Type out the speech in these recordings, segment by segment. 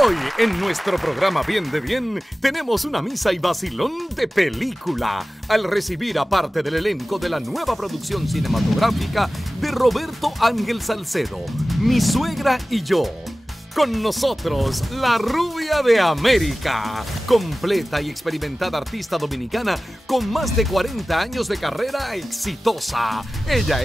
Hoy en nuestro programa Bien de Bien tenemos una misa y vacilón de película al recibir a parte del elenco de la nueva producción cinematográfica de Roberto Ángel Salcedo, Mi suegra y yo. Con nosotros, la rubia de América, completa y experimentada artista dominicana con más de 40 años de carrera exitosa. Ella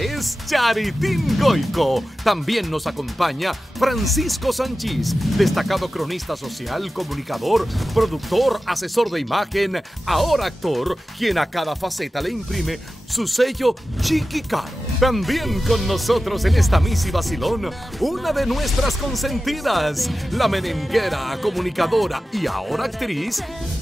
es Charitín Goico. También nos acompaña Francisco Sánchez, destacado cronista social, comunicador, productor, asesor de imagen, ahora actor, quien a cada faceta le imprime su sello Chiqui Caro. También con nosotros en esta misi vacilón, una de nuestras consentidas, la merenguera, comunicadora y ahora actriz,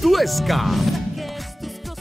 Tuesca.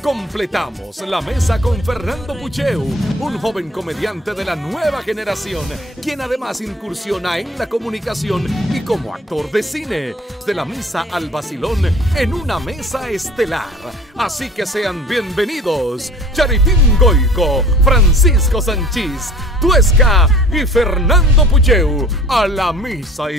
Completamos la mesa con Fernando Pucheu, un joven comediante de la nueva generación, quien además incursiona en la comunicación y como actor de cine. De la misa al vacilón en una mesa estelar. Así que sean bienvenidos Charitín Goico, Francisco Sanchís, Tuesca y Fernando Pucheu a la misa y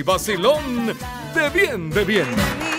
vacilón de bien de bien.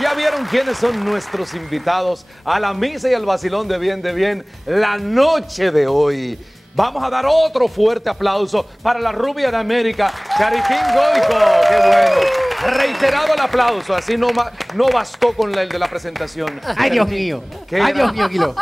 Ya vieron quiénes son nuestros invitados a la misa y al vacilón de bien de bien la noche de hoy. Vamos a dar otro fuerte aplauso para la rubia de América, Charitín Goico. ¡Qué bueno! Reiterado el aplauso, así no, no bastó con el de la presentación. Ay, Dios mío. Ay, Dios mío, Aguiló.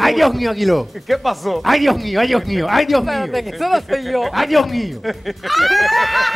Ay, Dios mío, Aguiló. ¿Qué pasó? Ay, Dios mío, ay, Dios mío, ay, Dios mío. Espérate, que solo soy yo. Ay, Dios mío. ¿Qué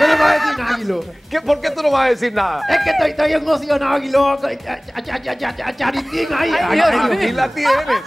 no vas a decir nada, Aguiló? ¿Qué, ¿Por qué tú no vas a decir nada? Es que estoy, estoy emocionado, Aguiló. Charitín, ay, ay, ay. la tienes.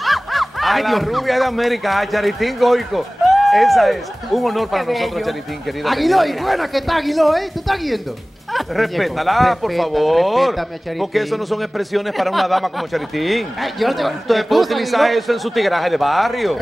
A la rubia de América, a Charitín Goico. Esa es. Un honor para nosotros, Charitín, querido. Aguiló, y buena que está Aguiló, ¿eh? ¿Tú estás viendo? Respétala, por favor. Porque eso no son expresiones para una dama como Charitín. yo te, Usted puede utilizar eso en su tigraje de barrio.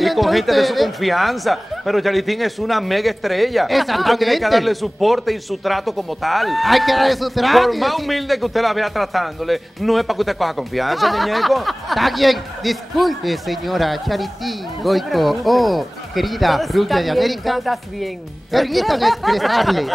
Y con gente de su confianza. Pero Charitín es una mega estrella. Usted tiene que darle su porte y su trato como tal. Hay que darle su trato. Por más humilde que usted la vea tratándole, no es para que usted coja confianza, niñeco. Está bien. Disculpe, señora Charitín Goico. Oh, querida rubia de América. Estás bien. Permítanme expresarle.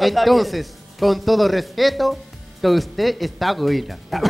Entonces, con todo respeto, que usted está buena.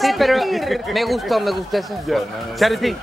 Sí, pero me gustó, me gustó eso. Charitín,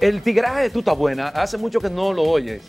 el tigraje tú estás buena. Hace mucho que no lo oyes.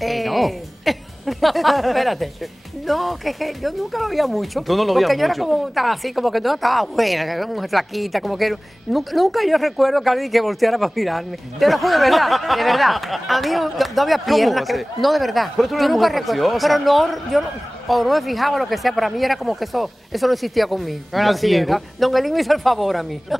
Eh, no. Espérate. No, que, que, yo nunca lo veía mucho. Tú no lo Porque yo era como estaba así, como que no estaba buena, era como flaquita, como que nunca, nunca, yo recuerdo que alguien que volteara para mirarme. Te lo juro, de verdad, de verdad. A mí no, no había piernas. Que, no, de verdad. Pero tú yo nunca recuerdo. Pero no, yo no, o no me fijaba lo que sea, para mí era como que eso, eso no existía conmigo. Así, Don Elín me hizo el favor a mí.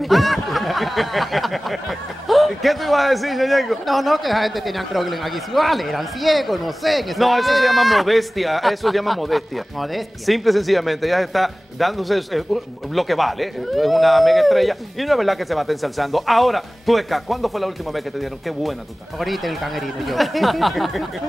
¿Qué tú ibas a decir, Ñeñeco? No, no, que la gente tenía aquí visuales, eran ciegos, no sé. Que no, eso se llama modestia, eso se llama modestia. modestia. Simple y sencillamente, ella está dándose eh, lo que vale, es una mega estrella y no es verdad que se va a estar ensalzando. Ahora, Tueca, ¿cuándo fue la última vez que te dieron qué buena tú estás? Ahorita en el camerino yo.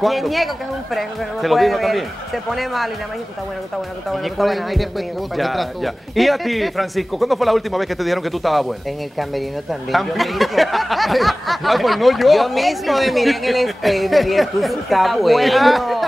¿Cuándo? Ñeñeco, que es un fresco que no me ¿Te puede lo dijo ver, también? se pone mal y nada más dice, tú estás buena, tú estás buena, tú estás buena, tú estás buena. Ay, Dios mío, ya, ya. Y a ti, Francisco, ¿cuándo fue la última vez que te dijeron que tú estabas buena? En el camerino también. ¿También? Yo pues no yo. Yo mismo me miré en el espejo y tú sí estás bueno.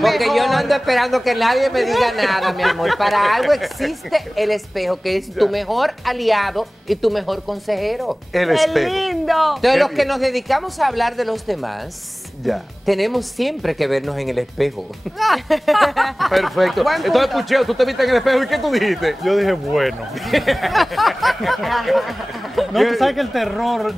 Porque yo no ando esperando que nadie me diga nada, mi amor. Para algo existe el espejo, que es tu mejor aliado y tu mejor consejero. El ¡Qué espejo. lindo! Entonces, los que nos dedicamos a hablar de los demás, Ya. tenemos siempre que vernos en el espejo. Perfecto. Entonces, Pucheo, tú te viste en el espejo y ¿qué tú dijiste? Yo dije, bueno. no, tú sabes que el terror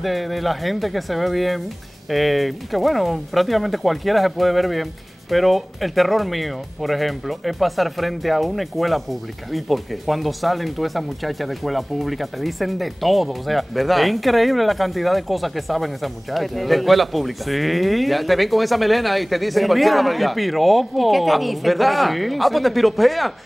de, de la gente que se ve bien, eh, que bueno, prácticamente cualquiera se puede ver bien, pero el terror mío, por ejemplo, es pasar frente a una escuela pública. ¿Y por qué? Cuando salen todas esas muchachas de escuela pública, te dicen de todo. O sea, ¿Verdad? es increíble la cantidad de cosas que saben esas muchachas. De escuela pública. Sí. Ya, te ven con esa melena y te dicen Sí, cualquier barbaridad. y piropo. ¿Y qué te dicen? ¿Verdad? Sí, ah, pues te piropean.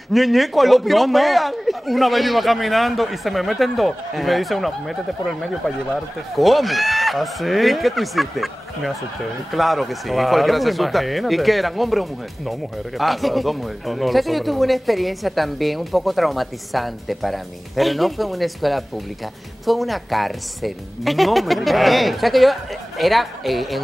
Ñeñeco, ahí lo No, no. piropean. una vez yo iba caminando y se me meten dos. Y me dice una, métete por el medio para llevarte. ¿Cómo? Así. ¿Y qué tú hiciste? Me asusté. Claro que sí. Claro, Cualquiera se asusta. imagínate. ¿Y qué eran, hombre o mujer? No, mujer. ¿qué Ah, no, dos mujeres. No, no, O sea que yo hombres tuve no. una experiencia también un poco traumatizante para mí, pero no fue una escuela pública, fue una cárcel. No me digas. O sea que yo eh, era eh, en,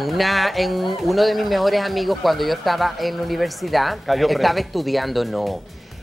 una, en uno de mis mejores amigos cuando yo estaba en la universidad, Cayó preso. estaba estudiando, no,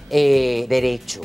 eh, derecho.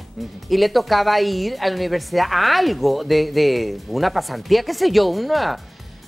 Y le tocaba ir a la universidad a algo de, de una pasantía, qué sé yo, una,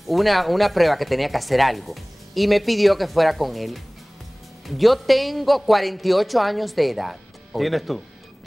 una, una prueba que tenía que hacer algo. Y me pidió que fuera con él. Yo tengo 48 años de edad. ¿Tienes tú?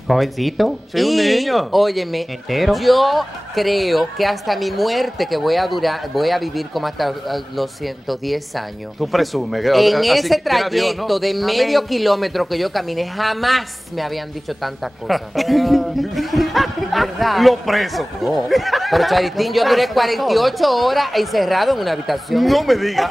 Jovencito. Sí, un niño. Óyeme, Entero. yo creo que hasta mi muerte, que voy a durar, voy a vivir como hasta eh, los 110 años. Tú presumes. que- En así ese trayecto Dios, ¿no? de medio kilómetro que yo caminé, jamás me habían dicho tantas cosas. ¿Verdad? Los presos. No. Pero Charitín, yo duré 48 horas encerrado en una habitación. No me digas.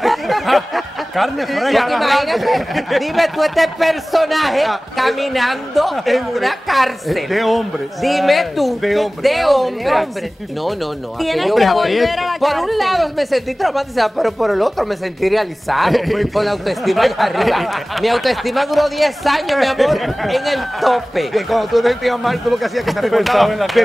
Carne fresca. imagínate, dime tú este personaje caminando en una cárcel. De hombres. Dime tú, De hombre. de hombre. De hombre. No, no, no. Tienes que volver a la Por cárcel. un lado me sentí traumatizada, pero por el otro me sentí realizado, con la autoestima allá arriba. Mi autoestima duró 10 años, mi amor, en el tope. Que cuando tú te sentías mal, tú lo que hacías es que te Pensaba en la recordabas de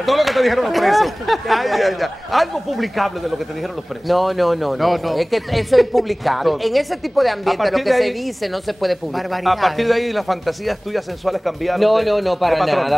todo lo que te dijeron los presos. Ay, ay, ay. Algo publicable de lo que te dijeron los presos. No, no, no, no, No. Es que eso es publicable. En ese tipo de ambiente lo que se ahí- dice no se puede publicar. Barbaridad. A partir de ahí, las fantasías tuyas sensuales cambiaron. No, de- no, no, para patrón.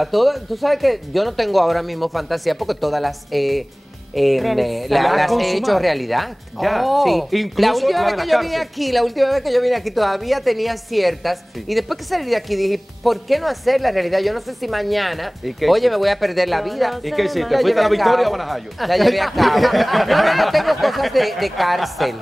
Tú sabes que yo no tengo ahora mismo fantasía porque todas las, eh, eh, Realizadas. la- Las las he hecho realidad. Ya. Oh. Sí. La última la vez que yo vine aquí, la última vez que yo vine aquí todavía tenía ciertas. Sí. Y después que salí de aquí dije, ¿por qué no hacer la realidad? Yo no sé si mañana, ¿Y qué oye, hiciste? me voy a perder la Yo vida. no ¿Y sé qué hiciste? ¿Fuiste a la Victoria o a Guanajuato? La llevé a cabo. No, no, no tengo cosas de, de cárcel.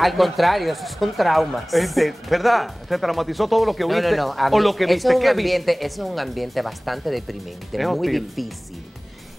Al contrario, esos son traumas. Este, ¿Verdad? ¿Te traumatizó todo lo que No, viste? no, no. a o lo que eso viste. es eso es un ambiente bastante deprimente, Es muy hostil. difícil.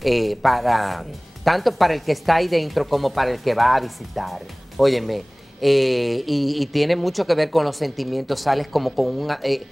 eh, para, Tanto para el que está ahí dentro como para el que va a visitar. Óyeme. eh, y, y tiene mucho que ver con los sentimientos, sales como con una, eh,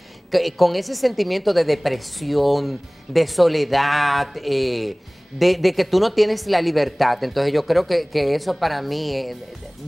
con ese sentimiento de depresión, de soledad, eh, de, de que tú no tienes la libertad. Entonces yo creo que, que eso para mí, eh,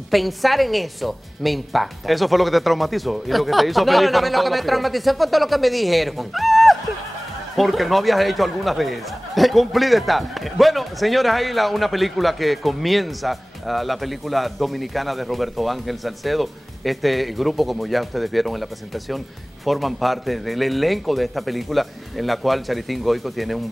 pensar en eso me impacta. Eso fue lo que te traumatizó y lo que te hizo No, no, no, lo que me traumatizó fue todo lo que me dijeron. porque no habías hecho algunas de esas. Cumplida está. Bueno, señores, ahí la- una película que comienza, ah, la película dominicana de Roberto Ángel Salcedo. Este grupo, como ya ustedes vieron en la presentación, forman parte del elenco de esta película en la cual Charitín Goico tiene un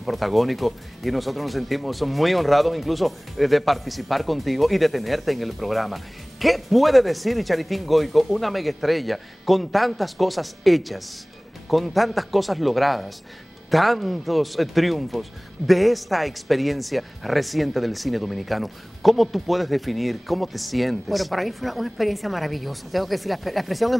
protagónico y nosotros nos sentimos muy honrados incluso eh, de participar contigo y de tenerte en el programa. ¿Qué puede decir Charitín Goico, una mega estrella, con tantas cosas hechas, con tantas cosas logradas, tantos eh, triunfos de esta experiencia reciente del cine dominicano. ¿Cómo tú puedes definir, cómo te sientes? Bueno, para mí fue una, experiencia maravillosa. Tengo que decir, la, la expresión es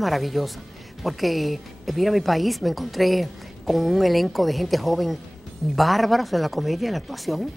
maravillosa. Porque vine a mi país, me encontré con un elenco de gente joven bárbaros en la comedia, en la actuación.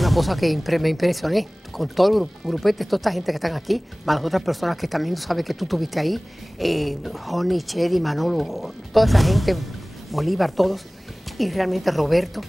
Una cosa que me impresioné con todo el gru- grupete, toda esta gente que están aquí, más las otras personas que también tú sabes que tú tuviste ahí, eh, Honey, Chedi, Manolo, toda esa gente, Bolívar, todos, y realmente Roberto.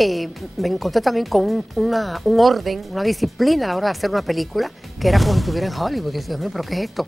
Eh, me encontré también con un, una- un orden, una disciplina a la hora de hacer una película, que era como si estuviera en Hollywood. Decía, Dios mío, ¿pero qué es esto?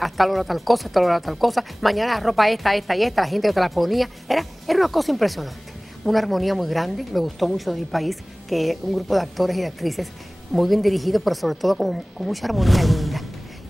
Hasta la hora tal cosa, hasta la hora tal cosa. Mañana la ropa esta, esta y esta, la gente que te la ponía. Era, era una cosa impresionante. Una armonía muy grande. Me gustó mucho de mi país, que un grupo de actores y de actrices muy bien dirigido, pero sobre todo con mucha armonía linda.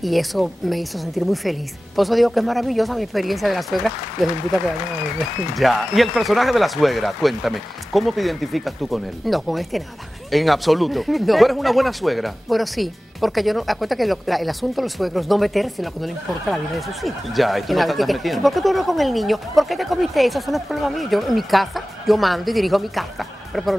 Y eso me hizo sentir muy feliz. Por eso digo que es maravillosa mi experiencia de la suegra. Les invito a que vayan a verla. Ya. Y el personaje de la suegra, cuéntame, ¿cómo te identificas tú con él? No, con este nada. En absoluto. No. ¿Tú eres una buena suegra? Bueno, sí, porque yo no, acuérdate que lo- la- el asunto de los suegros es no meterse en lo que no le importa la vida de sus hijos. Ya, y tú En no te que- metiendo. ¿y ¿Por qué tú no con el niño? ¿Por qué te comiste eso? Eso no es problema mío. Yo en mi casa, yo mando y dirijo mi casa. Pero, pero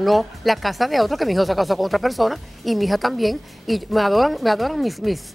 no la casa de otro, que mi hijo se casó con otra persona y mi hija también. Y me adoran, me adoran mis, mis,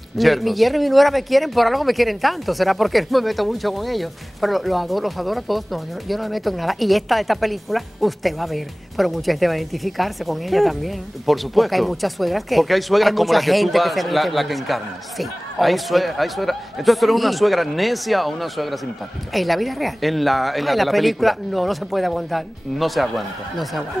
Mi, Yernos. mi yerno y mi nuera me quieren, por algo me quieren tanto. Será porque no me meto mucho con ellos. Pero lo- lo adoro, los adoro a todos. No, yo, no- yo no me meto en nada. Y esta, esta película, usted va a ver. Pero mucha gente va a identificarse con ella también. Por supuesto. Porque hay muchas suegras que. Porque hay suegras como la que tú vas, se la, la que encarnas. Sí. Hay, Oh, sí. hay suegra. Entonces tú eres una suegra necia o una suegra simpática. En la vida real. En la, en la, Ah, de la película, no, no se puede aguantar. no se aguanta. No se aguanta.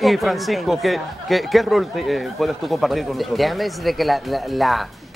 Ya, y Francisco, ¿qué, qué, qué rol te- eh, puedes tú compartir con De- nosotros? Déjame decirte que la,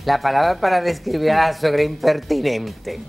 la, la- la palabra para describir a la suegra impertinente.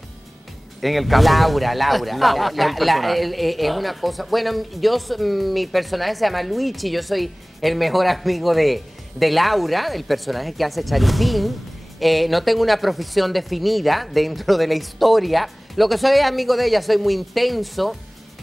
En el caso. Laura, Laura. Laura, La- el la- personaje. el- eh, es una cosa. Bueno, yo mi personaje se llama Luigi, yo soy el mejor amigo de, de Laura, el personaje que hace Charitín. Eh, no tengo una profesión definida dentro de la historia. Lo que soy amigo de ella, soy muy intenso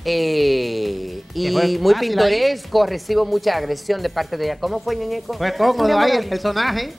eh, y fue muy pintoresco, recibo mucha agresión de parte de ella. ¿Cómo fue, Ñeñeco? Fue cómodo ahí el personaje.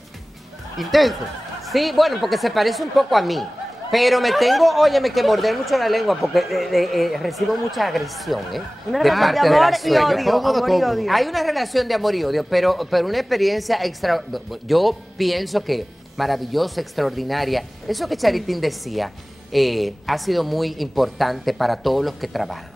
Intenso. Sí, bueno, porque se parece un poco a mí. Pero me tengo, óyeme, que morder mucho la lengua porque eh, eh, eh, recibo mucha agresión, ¿eh? Una de relación de parte de la amor y odio. Cómodo, Amor y cómodo. odio. Hay una relación de amor y odio, pero, pero una experiencia extra. Yo pienso que maravillosa, extraordinaria. Eso que Charitín decía eh, ha sido muy importante para todos los que trabajamos.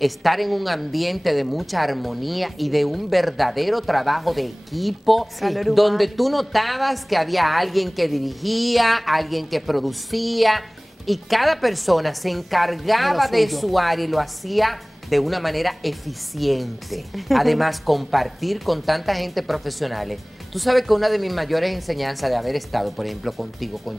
Estar en un ambiente de mucha armonía y de un verdadero trabajo de equipo, donde tú notabas que había alguien que dirigía, alguien que producía, y cada persona se encargaba De su área y lo hacía de una manera eficiente. Además, compartir con tanta gente profesional. Tú sabes que una de mis mayores enseñanzas de haber estado, por ejemplo, contigo, con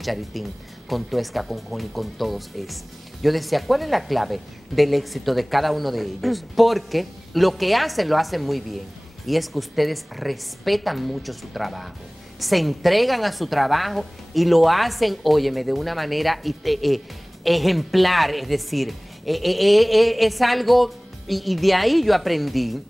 Charitín, con Tuesca, con Joni, con todos, es, yo decía, ¿cuál es la clave del éxito de cada uno de ellos? Porque lo que hacen, lo hacen muy bien. Y es que ustedes respetan mucho su trabajo se entregan a su trabajo y lo hacen, óyeme, de una manera eh, eh, ejemplar, es decir, eh, es algo, y, de ahí yo aprendí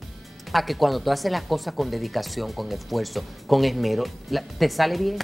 a que cuando tú haces las cosas con dedicación, con esfuerzo, con esmero, te sale bien.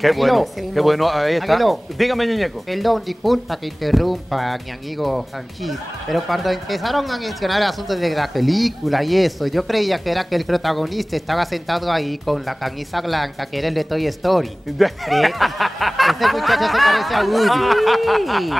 Qué bueno, qué bueno. Ahí está. Águilo. Dígame, Ñeñeco. Perdón, disculpa que interrumpa, mi amigo Sanchis, pero cuando empezaron a mencionar el asunto de la película y eso, yo creía que era que el protagonista estaba sentado ahí con la camisa blanca, que era el de Toy Story. Ese muchacho se parece a Woody.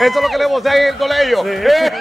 Eso es lo que le mostré en el colegio. Eh,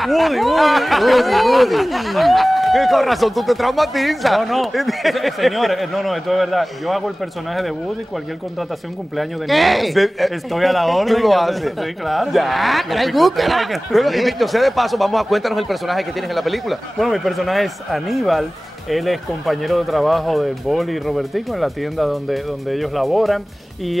Woody, Woody. Woody, Woody. Con razón, tú te traumatizas. No, no, se- señores, eh, no, no, esto es verdad. Yo hago el personaje de Woody, cualquier contratación, cumpleaños de. De- eh, Estoy a la orden. tú lo haces. Sí, claro. Ya. Y dicho sea de paso, vamos a cuéntanos el personaje que tienes en la película. Bueno, mi personaje es Aníbal. Él es compañero de trabajo de Boli y Robertico en la tienda donde, donde ellos laboran. Y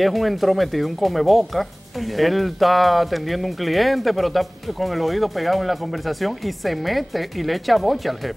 es un entrometido, un comeboca. Él está atendiendo un cliente, pero está con el oído pegado en la conversación y se mete y le echa bocha al jefe.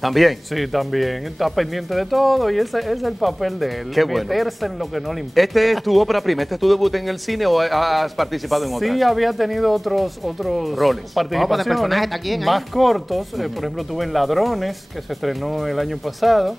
También. Sí, también. Está pendiente de todo y ese, ese es el papel de él. Qué bueno. Meterse en lo que no le importa. ¿Este es tu ópera prima? ¿Este es tu debut en el cine o has participado en otras? Sí, había tenido otros, otros Roles. participaciones aquí, ¿eh? más cortos. Eh, por ejemplo, tuve en Ladrones, que se estrenó el año pasado.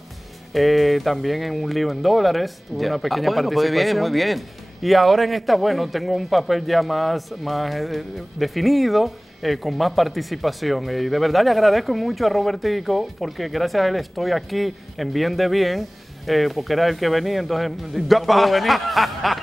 Eh, también en Un lío en dólares, tuve una Ah, pequeña bueno, muy participación. bien, muy bien. Y ahora en esta, bueno, tengo un papel ya más, más eh, definido, eh, con más participación. Eh, y de verdad le agradezco mucho a Robertico, porque gracias a él estoy aquí en Bien de Bien. eh, porque era el que venía, entonces no puedo venir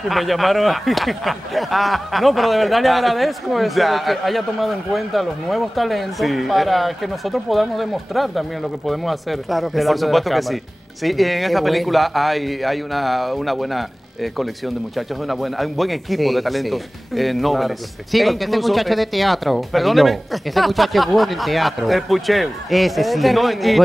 y me llamaron. No, pero de verdad le agradezco eso, de que haya tomado en cuenta los nuevos talentos Sí. para que nosotros podamos demostrar también lo que podemos hacer. Claro que sí. Por de la supuesto que sí. cámara. Sí, y en esta bueno. película hay, hay una, una buena eh, colección de muchachos, una buena, hay un buen equipo Sí, de talentos sí. eh, nobles. que sí. Sí, E porque ese muchacho de teatro. Perdóneme. Aguiló, Ese muchacho es bueno en teatro. El pucheo. Ese sí. No, y buenísimo.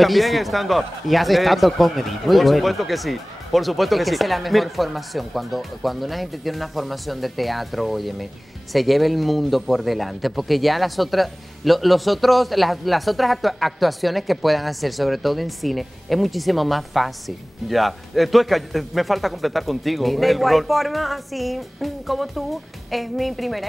también stand-up. Y hace Eh, stand-up comedy. Muy Por bueno. supuesto que sí. Por supuesto Es que que sí. esa es la mejor Mira, formación. Cuando, cuando una gente tiene una formación de teatro, óyeme, se lleva el mundo por delante. Porque ya las otras, lo- los otros, las, las otras actua- actuaciones que puedan hacer, sobre todo en cine, es muchísimo más fácil. Ya. Eh, tú, Esca, eh, me falta completar contigo Mira. De el igual rol. forma, así mm, como tú, es mi primera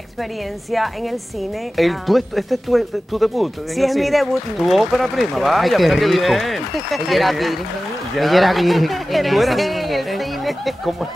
experiencia en el cine. El, Ah, tú- este es tu, tu debut. en Sí, el es mi debut. Tu ópera prima, vaya, Ay, qué mira qué rico. bien. Ella era virgen. Ya. Ella era virgen. en tú el eras- en el cine. ¿Cómo?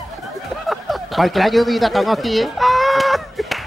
Cualquier lluvia estamos aquí, ¿eh?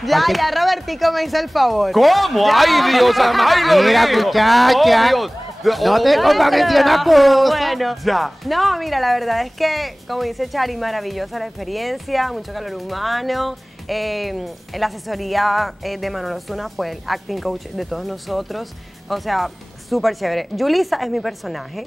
Ya, ya Robertico me hizo el favor. ¿Cómo? ¡Ay, Dios! ¡Ay, lo Mira, digo! muchacha. ¡Oh, Dios! No te Ay, pongas a pero- mencionar cosas. Bueno. Ya. No, mira, la verdad es que, como dice Chari, maravillosa la experiencia, mucho calor humano. Eh, la asesoría eh, de Manolo Zuna fue el acting coach de todos nosotros. O sea, súper chévere. Yulisa es mi personaje,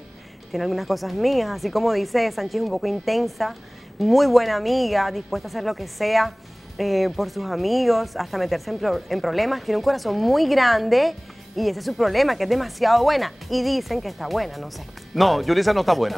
tiene algunas cosas mías, así como dice Sánchez, un poco intensa, muy buena amiga, dispuesta a hacer lo que sea eh, por sus amigos, hasta meterse en, pro- en problemas. Tiene un corazón muy grande y ese es su problema, que es demasiado buena. Y dicen que está buena, no sé. No, Yulisa no está buena.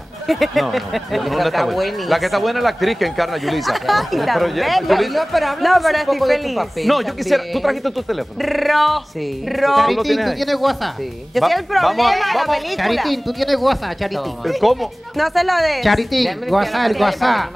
No, no. no, no está buena. La que está buena es la actriz que encarna a Yulisa. Ay, Pero ya-. Yulisa- No, pero No, pero estoy poco de tu feliz. papel No, yo quisiera. ¿Tú trajiste tu teléfono? Ro, Sí. ro. ¿Tú lo Charitín, ¿tú tienes WhatsApp? Sí. Yo soy el problema vamos de la vamos- película. Charitín, ¿tú tienes WhatsApp, Charitín? Toma. ¿Cómo? No se lo des. Charitín, WhatsApp, el WhatsApp.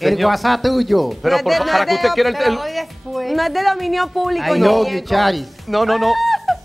El. WhatsApp tuyo. Pero No es por de- favor, no para que usted quiera el. No es de dominio público. No. Charis. No, no, no.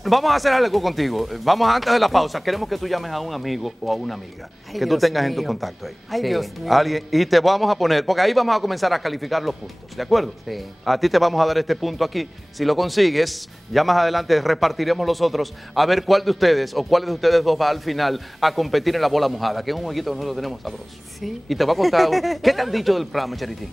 Vamos a hacer algo contigo. Vamos antes de la pausa. Queremos que tú llames a un amigo o a una amiga Ay, que tú tengas en tu contacto ahí. Ay, Sí. Dios mío. Alguien, y te vamos a poner, porque ahí vamos a comenzar a calificar los puntos, ¿de acuerdo? Sí. A ti te vamos a dar este punto aquí. Si lo consigues, ya más adelante repartiremos los otros a ver cuál de ustedes o cuál de ustedes dos va al final a competir en la bola mojada, que es un jueguito que nosotros tenemos sabroso. Sí. Y te va a costar. ¿Qué te han dicho del programa, Charitín?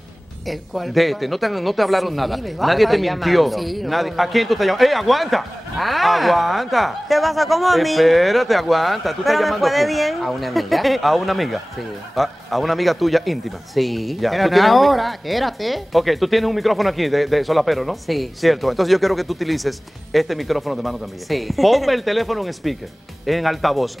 El cual. De este, no te, no te hablaron Sí, nada. Nadie te mintió. llamando. Sí, no, Nadie. no. ¿A quién tú te llamas? ¡Ey, aguanta! Ah. ¡Aguanta! Te pasó como a mí. Espérate, aguanta. Tú Pero estás me llamando fue de a quién? bien. A una amiga. A una amiga. Sí. A, a una amiga tuya íntima. Sí. Ya. Pero ¿Tú no ahora, espérate. Ok, tú tienes un micrófono aquí de, de solapero, ¿no? Sí. Cierto. Entonces yo quiero que tú utilices este micrófono de mano también. Sí. Ponme el teléfono en speaker, en altavoz,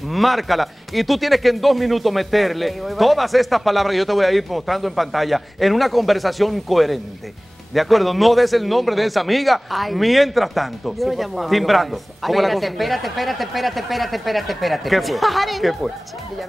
márcala. Y tú tienes que en dos minutos meterle todas estas palabras que yo te voy a ir mostrando en pantalla en una conversación coherente. ¿De acuerdo? no des el nombre de esa amiga Ay. mientras tanto. Yo llamo timbrando. eso. ¿Cómo es la Espérate, espérate, espérate, espérate, espérate, espérate, espérate. ¿Qué fue? ¿Qué fue?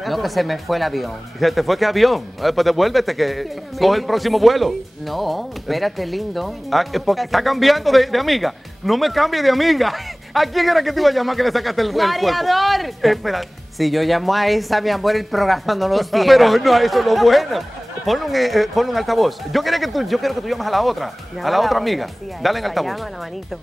No, que se me fue el avión. ¿Se te fue qué avión? Eh, Pues devuélvete, que coge el próximo vuelo. No, espérate, lindo. Ah, porque está cambiando de, de amiga. No me cambie de amiga. ¿A quién era que te iba a llamar que le sacaste el, el cuerpo? Mareador. Espera, Si yo llamo a esa, mi amor, el programa no lo cierra. pero no, eso es lo bueno. Ponlo en, eh, eh, ponlo en altavoz. Yo quiero que tú, yo quiero que tú llames a la otra, Llama a la otra amiga. sí, a Dale en esa, altavoz. Llama, la manito.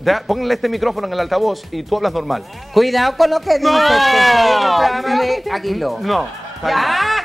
Deja- Ponle este micrófono en el altavoz y tú hablas normal. Cuidado con lo que dices, que soy el programa de Aguiló. No, time Ah,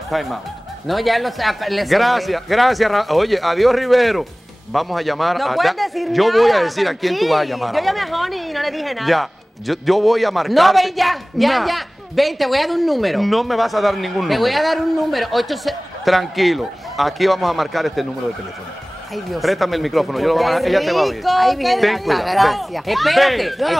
out. Time out. no, ya lo sa- les Gracias, gracias. Ra- Oye, adiós Rivero. Vamos a llamar No a. puedes da- decir yo nada. voy a decir a quién tú vas a llamar. Yo ahora. llamé a Honey y no le dije nada. Ya, yo, yo voy a marcar. No, ven ya, ya, ya. Ven, te voy a dar un número. No me vas a dar ningún Te número. voy a dar un número, 8 Tranquilo, aquí vamos a marcar este número de teléfono. Ay, Dios Préstame el micrófono, yo lo voy a- ella te va a oír. gracias. Espérate, Yo no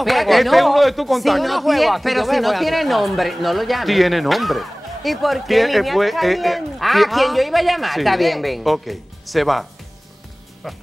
espérate, juego. Este es uno de tus Si contactos. no juego tiene, aquí, pero si no tiene nombre, no lo llames. Tiene nombre. ¿Y por ¿Quién, qué eh, línea fue, eh, eh? Ah, ¿quién yo iba a llamar? Sí. Está bien, ven. Ok, se va.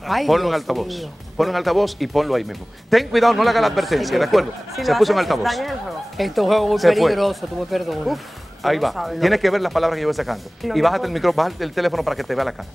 Ay, Ponlo en altavoz. mío. Ponlo en altavoz y ponlo ahí mismo. Ten cuidado, no le hagas la advertencia, ¿de acuerdo? Si Se puso en altavoz. dañas el juego. Esto es un juego muy Se fue. peligroso, tú me perdonas. Ahí no va. sabes. Tienes que ver las palabras que yo voy sacando. Lo Y bájate el micrófono, bájate el teléfono para que te vea la cara.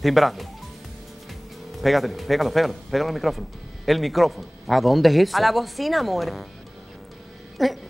Timbrando. Pégatele, pégalo, pégalo, pégalo al micrófono. El micrófono. ¿A dónde es eso? A la bocina, amor.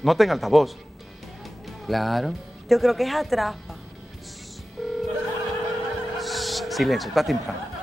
No tenga altavoz. Claro. Yo creo que es atrás. pa. Silencio, está timbrando.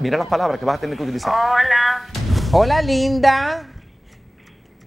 Mira las palabras que vas a tener que utilizar. Hola, Hola, linda.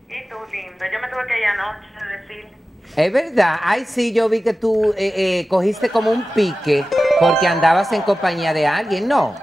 y tú lindo. Yo me tuve que ir anoche a decir. Es verdad. Ay, sí, yo vi que tú eh, eh, cogiste como un pique porque andabas en compañía de alguien, ¿no?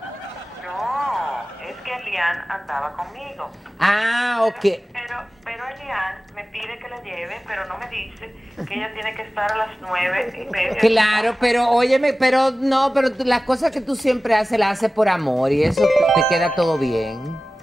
Elian andaba conmigo. Ah, ok. Pero, pero Elian me pide que la lleve, pero no me dice que ella tiene que estar a las nueve y media. Claro, pero óyeme, pero no, pero las cosas que tú siempre haces las haces por amor y eso te queda todo bien.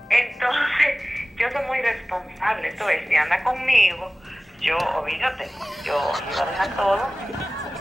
Entonces, yo soy muy responsable. Entonces, si anda conmigo, yo, olvídate, yo iba a dejar todo.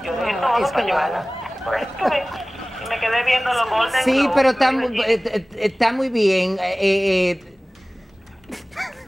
Yo dejé No, todo es para llevarla. Por eso ves, y me quedé viendo los Golden Sí, Globes, pero está, eh, eh, está muy bien. eh, eh,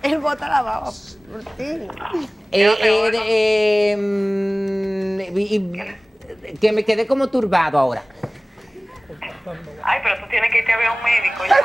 Él bota la baba por ti. eh, eh, eh, mm, que me quedé como turbado ahora. Ay, pero tú tienes que irte a ver a un médico ya.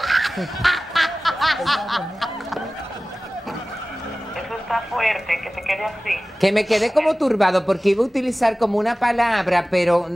Eso está fuerte, que te quede así. Que me quedé como turbado porque iba a utilizar como una palabra, pero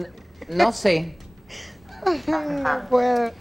no sé. No puedo.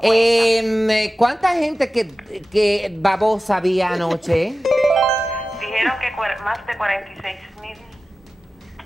Em, ¿Cuánta gente que, que babosa había anoche? Dijeron que más de 46 mil.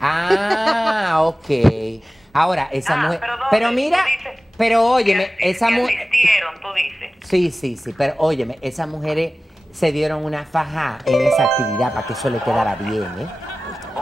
Ah, ok. Ahora, esa Ah, mujer. pero mira, dices pero óyeme, que, esa mujer. asistieron, tú dices. Sí, sí, sí, pero óyeme, esas mujeres se dieron una faja en esa actividad para que eso le quedara bien, ¿eh?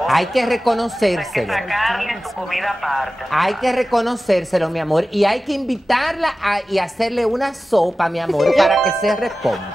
Hay que Hay que reconocérselo. sacarle su comida aparte. Hay que reconocérselo, mi amor, y hay que invitarla a- y hacerle una sopa, mi amor, para que se responda.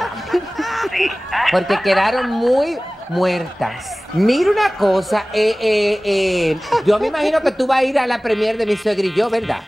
Sí. Porque quedaron muy muertas. Mira una cosa, eh, eh, eh, yo me imagino que tú vas a ir a la premier de mi yo, ¿verdad?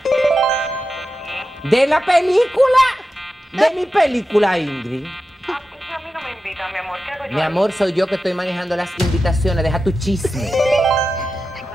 De la película, de mi película, Ingrid. Mi amor. ¿Qué hago yo Mi ahí? amor, soy yo que estoy manejando las invitaciones, deja tu chisme.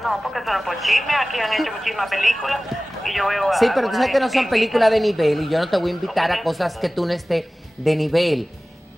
No, porque eso no es por chisme. Aquí han hecho muchísimas películas y yo veo. a Sí, pero tú sabes que no son películas de nivel y yo no te voy a invitar a cosas que tú no estés de nivel.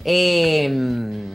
Em,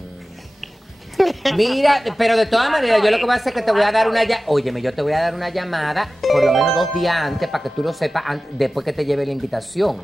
mira, pero de todas maneras, yo lo que voy a hacer es que te voy a dar una llamada. Óyeme, yo te voy a dar una llamada por lo menos dos días antes para que tú lo sepas después que te lleve la invitación.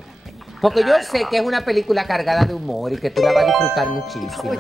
Porque yo sé que es una película cargada de humor y que tú la vas a disfrutar muchísimo.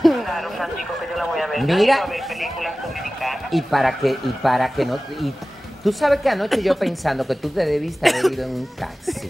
Claro, Francisco, que yo la voy a ver. Mira. Yo voy a ver películas dominicanas. Y para que, y para que no. Y tú sabes que anoche yo pensando que tú te debiste haber ido en un taxi.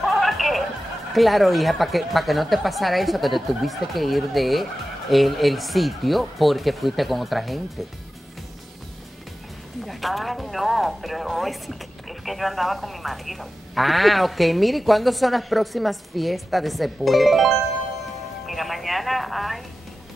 ¿Por qué? Claro, hija, para que, para que no te pasara eso, que te tuviste que ir de el, el sitio porque fuiste con otra gente. Ah, no, pero hoy es que yo andaba con mi marido. Ah, ok. Mire, ¿y ¿cuándo son las próximas fiestas de ese pueblo? Mira, mañana hay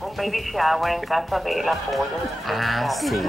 un baby shower en casa de la polla. Ah, sí.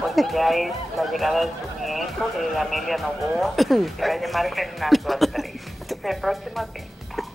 Porque ya es la llegada de su nieto, de Amelia Novoa. Se va a llamar Fernando Andrés. Entonces, el próximo.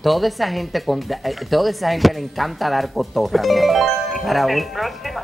Toda esa gente, con, eh, toda esa gente le encanta dar cotorra, mi amor. Para un,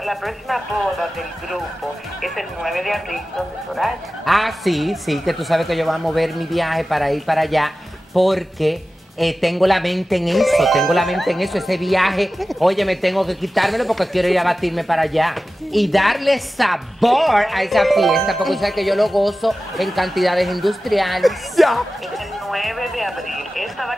la próxima boda del grupo es el 9 de abril, donde Soraya. Ah, sí, sí, que tú sabes que yo voy a mover mi viaje para ir para allá porque eh, tengo la mente en eso, tengo la mente en eso, ese viaje, oye, me tengo que quitármelo porque quiero ir a batirme para allá y darle sabor a esa fiesta porque tú sabes que yo lo gozo en cantidades industriales. Ya. Es el 9 de abril. Esta va a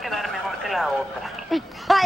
quedar mejor otra.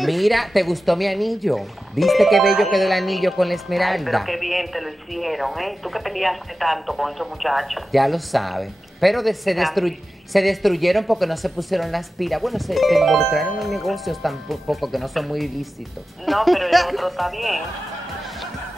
Mira, ¿te gustó mi anillo? ¿Viste qué bello quedó el anillo con la Ay, esmeralda? pero qué bien te lo hicieron, ¿eh? Tú que peleaste tanto con esos muchachos. Ya lo sabes. Pero de- se, destru- se destruyeron porque no se pusieron las pilas. Bueno, se, se involucraron en negocios tampoco que no son muy ilícitos. No, pero el otro está bien.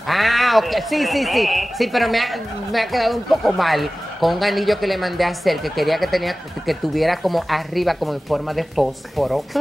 Ah, ok. Sí, sí, sí. Sí, pero me ha, me ha quedado un poco mal con un anillo que le mandé a hacer que quería que tenía que tuviera como arriba como en forma de fósforo.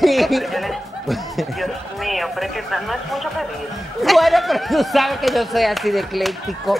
Sí. Dios mío, pero es que no es mucho pedir. Bueno, pero tú sabes que yo soy así de ecléctico.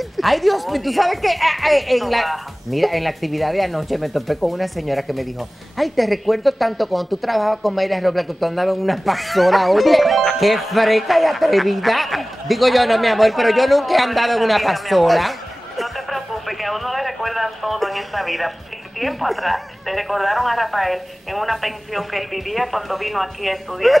Ay, Dios mío, tú sabes que ah, ah, en la, mira, en la actividad de anoche me topé con una señora que me dijo, ay, te recuerdo tanto cuando tú trabajabas con Mayra Robles que tú andabas en una pasola. Oye, qué freca y atrevida. Digo yo, no, mi amor, pero yo nunca he andado en una pasola. No te preocupes, que a uno le recuerdan todo en esta vida. Tiempo atrás le recordaron a Rafael en una pensión que él vivía cuando vino aquí a estudiar.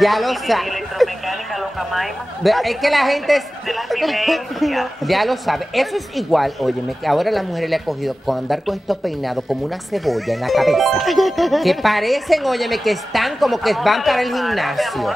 Ya lo sabe. Electromecánica, los Es que la gente es... De las vivencias. Ya lo sabe. Eso es igual, óyeme, que ahora la mujer le ha cogido con andar con estos peinados como una cebolla en la cabeza. Que parecen, óyeme, que están como que van para el gimnasio.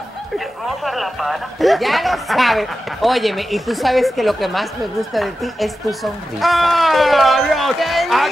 Mozart la para. Ya lo sabes. Óyeme, y tú sabes que lo que más me gusta de ti es tu sonrisa. ¡Ah, Dios!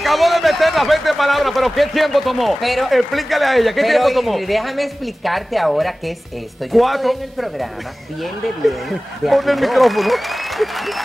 Acabó de meter las 20 palabras, pero ¿qué tiempo tomó? Pero- Explícale a ella, ¿qué Pero tiempo tomó? Déjame explicarte ahora qué es esto. Yo Cuatro. estoy en el programa, bien de bien. de Pon el micrófono.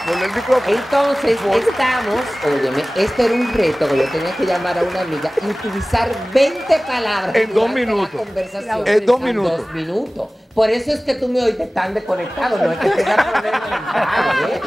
Pon el micrófono. Entonces estamos, óyeme, este era un reto que yo tenía que llamar a una amiga y utilizar 20 palabras En dos la minutos. conversación. En dos minutos. dos minutos. Por eso es que tú me oíste tan desconectado, no es que tengas problema mental, ¿eh?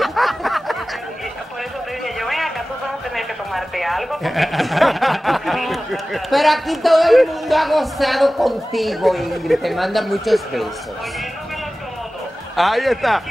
Algo. Pero aquí todo el mundo ha gozado contigo, Ingrid. Te manda muchos besos. Ahí está.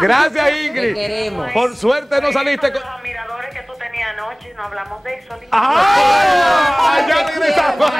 Gracias, Ingrid. Te queremos. Por suerte no saliste con. Los admiradores que tú tenías anoche, no hablamos de eso. ni- ¡Ah! Ya regresamos.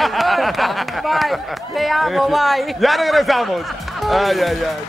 Bye. Te amo, bye. Ya regresamos. Ay, ay, ay.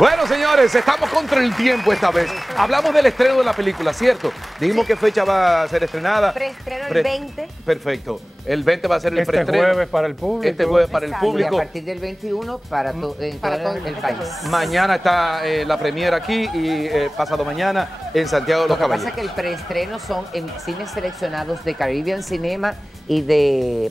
Bueno, señores, estamos contra el tiempo esta vez. Hablamos del estreno de la película, ¿cierto? Dijimos qué fecha va a ser estrenada. Preestreno el Pre- 20. Perfecto. El 20 va a ser el Este preestreno. jueves para el público. Este jueves para el Exacto. Y a público. partir del 21 para, to- en Para todo el el país. Mañana está eh, la premiera aquí y eh, pasado mañana en Santiago de Lo los que pasa es Caballeros. que el preestreno son en cines seleccionados de Caribbean Cinema y de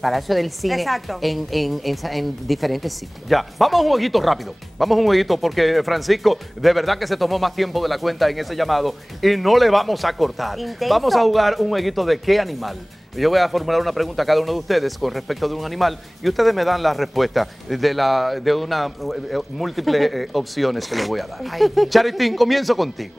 Palacio del Cine Exacto. en, en- en- en diferentes sitios. Ya, vamos a un jueguito rápido. Vamos a un jueguito porque Francisco de verdad que se tomó más tiempo de la cuenta en ese llamado y no le vamos a cortar. Intenso. Vamos a jugar un jueguito de qué animal. Yo voy a formular una pregunta a cada uno de ustedes con respecto de un animal y ustedes me dan la respuesta de, la, de una eh, eh, múltiples eh, opciones que les voy a dar. Charitín, comienzo contigo.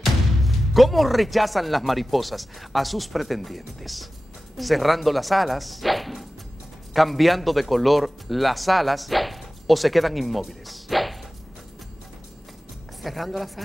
¿Cómo rechazan las mariposas a sus pretendientes? Cerrando las alas, cambiando de color las alas o se quedan inmóviles.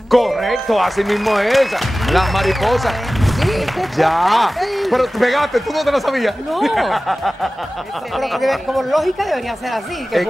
Correcto, así mismo es. Las mariposas. Ya. Pero te pegaste, tú no te lo sabías. No. Pero como lógica debería ser así, que Eh,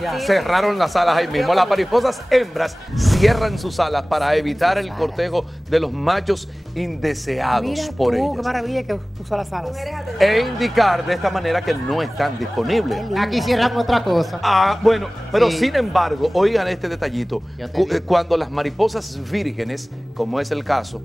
ya. Cerraron las alas ahí mismo. Las mariposas hembras cierran sus alas para evitar el cortejo de los machos indeseados Mira por tú, qué maravilla que puso las alas. E indicar de esta manera que no están disponibles. Aquí cierran otra cosa. Ah, bueno, pero Sí. sin embargo, oigan este detallito. Eh, Cuando las mariposas vírgenes, como es el caso,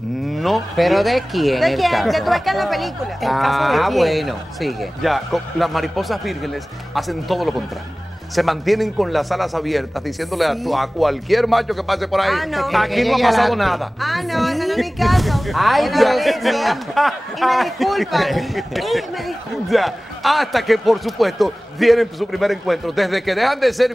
no. ¿Pero de quién ¿De el quién? caso? De tu en la película. El caso de Ah, bueno, sigue. Ya, las mariposas vírgenes hacen todo lo contrario. Se mantienen con las alas abiertas, diciéndole a, tu- a cualquier macho que pase por ahí, Ah, no. aquí no ha pasado nada. Ah, no, ese no es mi caso. Ay, Dios mío. Y me disculpan. Y me disculpan. Ya, hasta que por supuesto tienen su primer encuentro. Desde que dejan de ser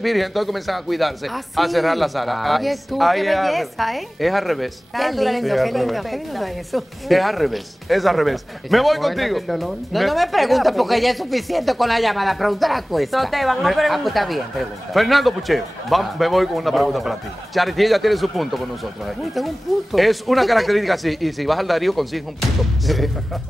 virgen, entonces comienzan a cuidarse, Ah, a sí. cerrar las alas. Ah, Oye, tú, Ahí qué es al belleza. ¿eh? Es al revés. Qué lindo, Sí, qué lindo, qué lindo es eso. Es al revés. Es al revés. Me voy contigo. No, no me preguntes porque ya es suficiente con la llamada. Pregúntale a Cuesta. No te van a Ah, pues preguntar. está bien, pregunta. Fernando Pucheo, va- Ah. me voy con una pregunta para ti. Charity ya tiene su punto con nosotros. aquí. Uy, tengo un punto. Es una característica así, y si vas al Darío consigues un poquito más.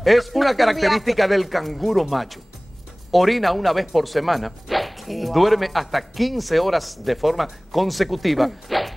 Es una característica del canguro macho. Orina una vez por semana, duerme hasta 15 horas de forma consecutiva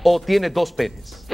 o tiene dos penes.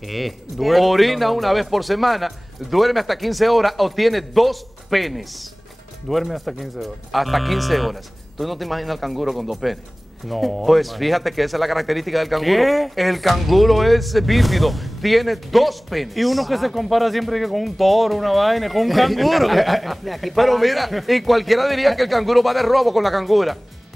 ¿Qué? Orina una vez por semana, duerme hasta 15 horas o tiene dos penes. Duerme hasta 15 horas. Hasta 15 horas. Tú no te imaginas al canguro con dos penes. No. Pues fíjate que esa es la característica del canguro. ¿Qué? El canguro es bífido, tiene dos penes. Y uno que se compara siempre que con un toro, una vaina, con un canguro. Pero mira, y cualquiera diría que el canguro va de robo con la cangura.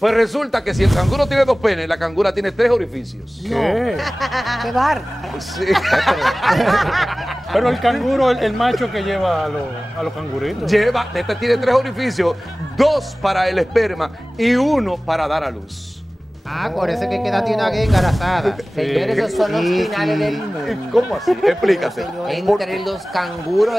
Pues resulta que si el canguro tiene dos penes, la cangura tiene tres orificios. ¿Qué? Qué bar. Sí. Pero el canguro, el, el macho que lleva a, los- a los canguritos. Lleva, este tiene tres orificios, dos para el esperma y uno para dar a luz. Ah, por eso es que quedaste una gay embarazada. Señores, esos son los Sí, finales sí. del mundo. ¿Cómo así? Explícate. Entre los canguro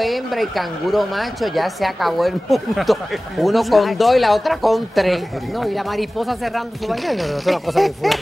hembra y canguro macho ya se acabó el mundo. Uno con dos y la otra con tres. No, y la mariposa cerrando su vaina. No, no, es una cosa muy fuerte.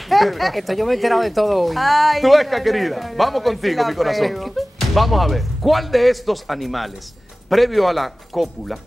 Esto yo me he enterado de todo hoy. Ay, Tuesca, no, no, querida, no, no, vamos si contigo, mi corazón. pego. Vamos a ver, ¿cuál de estos animales, previo a la cópula,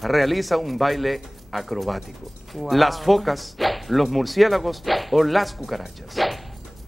realiza un baile acrobático? ¿Las focas, los murciélagos o las cucarachas?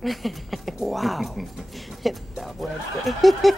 Wow.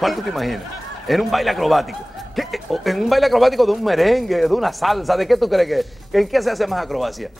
¿Cuál tú te imaginas? En un baile acrobático. ¿Qué- o En un baile acrobático de un merengue, de una salsa, ¿de qué tú crees que? ¿En qué se hace más acrobacia?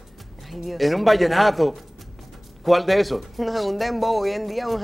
Ay, Dios En un vallenato. ¿Cuál de esos? No, un dembow hoy en día. Un...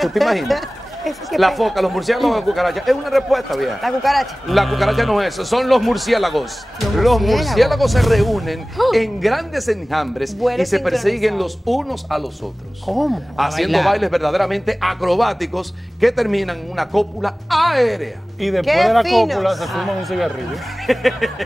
¿Tú te imaginas? Eso es que La pe- foca, los murciélagos o las cucarachas. Es una respuesta, vieja. La cucaracha. La cucaracha no es, son los murciélagos. Los Los murciélagos. murciélagos se reúnen en grandes enjambres Vuelo y se persiguen los unos a los otros. ¿Cómo? Haciendo bailar. bailes verdaderamente acrobáticos que terminan en una cópula aérea. Y después ¡Qué de la cópula se fuma un cigarrillo.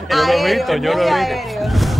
Yo lo he visto, yo lo he.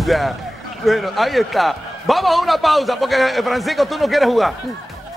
Ya. Bueno, ahí está. Vamos a una pausa porque eh, Francisco, tú no quieres jugar.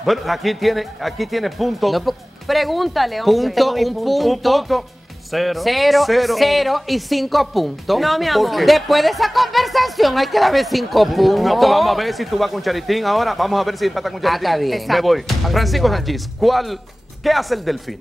Bueno, aquí tiene, aquí tiene punto. No, Pregúntale, hombre. punto, un un punto, punto. Cero. cero, Cero. cero y cinco puntos. No, mi ¿Por amor. Después de esa conversación hay que darme cinco puntos. No, pues vamos a ver si tú vas con Charitín ahora. Vamos a ver si empata con Ah, Charitín. está bien. Me voy. Francisco. Sánchez, ¿cuál, ¿qué hace el delfín?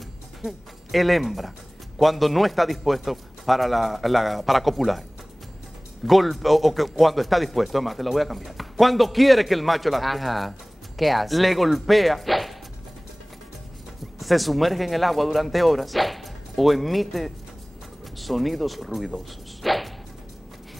El hembra, cuando no está dispuesto para, la, la- para copular. Golpe, o, o que cuando está dispuesto, además, te la voy a cambiar. Cuando quiere que el macho la. Ajá. ¿Qué hace? le golpea, se sumerge en el agua durante horas o emite sonidos ruidosos.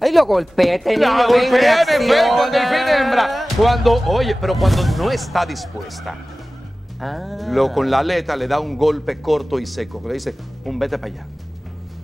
Ay, lo golpea niño. La golpea en efecto delfín hembra. Cuando, oye, pero cuando no está dispuesta, Ah. lo, con la aleta le da un golpe corto y seco, que le dice, un vete para allá.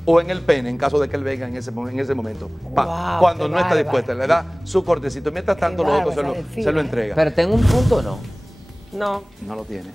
O en el pene, en caso de que él venga en ese, en ese momento. Pa. Wow, cuando no está dispuesta, le da su cortecito. Mientras tanto, los otros se lo, se lo entrega. Pero tengo un punto, ¿no? No. No lo tienes.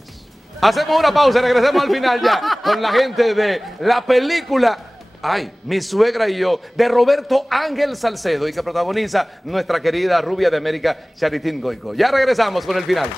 Hacemos una pausa y regresemos al final ya con la gente de la película. Ay, mi suegra y yo, de Roberto Ángel Salcedo y que protagoniza nuestra querida rubia de América, Charitín Goico. Ya regresamos con el final.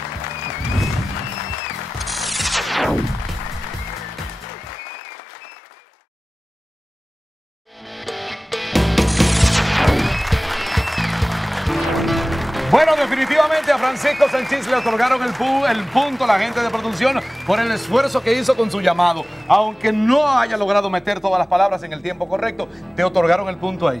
Francisco Sánchez le otorgaron el, pu- el punto a la gente de producción por el esfuerzo que hizo con su llamado. Aunque no haya logrado meter todas las palabras en el tiempo correcto, te otorgaron el punto ahí.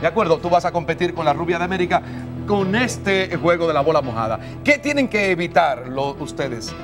¿De acuerdo? Tú vas a competir con la Rubia de América con este juego de la bola mojada. ¿Qué tienen que evitar ustedes?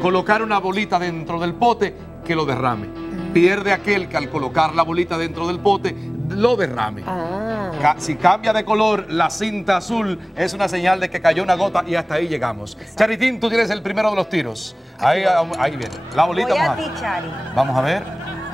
Colocar una bolita dentro del pote que lo derrame. Pierde aquel que al colocar la bolita dentro del pote lo derrame. Ah. Si cambia de color la cinta azul, es una señal de que cayó una gota y hasta ahí llegamos. Charitín, tú tienes el primero de los tiros. Ahí, ahí viene. La bolita Voy a mojada. ti, Chari. Vamos a ver.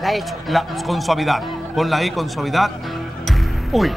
La he hecho. La- con suavidad. Ponla ahí con suavidad. Uy.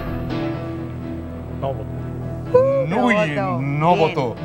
No, pues, Uy, votó. no Bien. votó.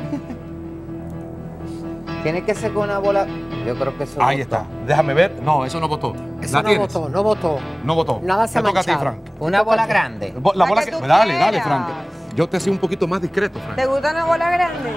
Tiene que ser con una bola. Yo creo que eso. Ahí está. Déjame ver. No, eso no votó. Eso no tienes? votó, no votó. No votó. Nada se ha toca a ti, Frank. Una bola grande. La, la, bola que, que dale, dale, Frank. Yo te he sido un poquito más discreto, Frank. ¿Te gusta una bola grande?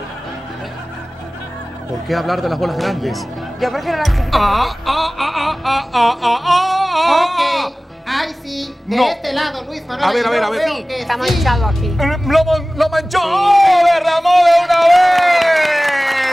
¿Por qué hablar de las bolas grandes? Yo prefiero las chiquitas. Ah, ah, ah, ah, ah, ah, ah, ah, ah. Ok. Ay, sí. De no. este lado, Luis Manuel. A ver, a ver, a ver. Sí, está manchado aquí. Eh, lo, lo manchó. ¡Oh, derramó de una vez!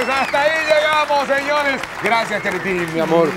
Hasta ahí llegamos, señores. Gracias, Charitín, mi amor.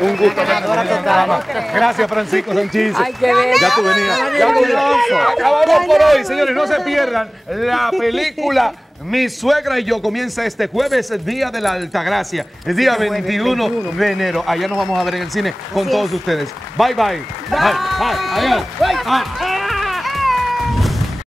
Un gusto. tenerte. Gracias, Francisco Sánchez. Ay, qué bello. Ya tú venías. Ay, Ya tú venías. nervioso. Acabamos por hoy, señores. No se pierdan la película. Mi suegra y yo comienza este jueves, Día de la Altagracia, el día 21 de enero. Allá nos vamos a ver en el cine con todos ustedes. Bye, bye. Bye, bye. Adiós. Ah.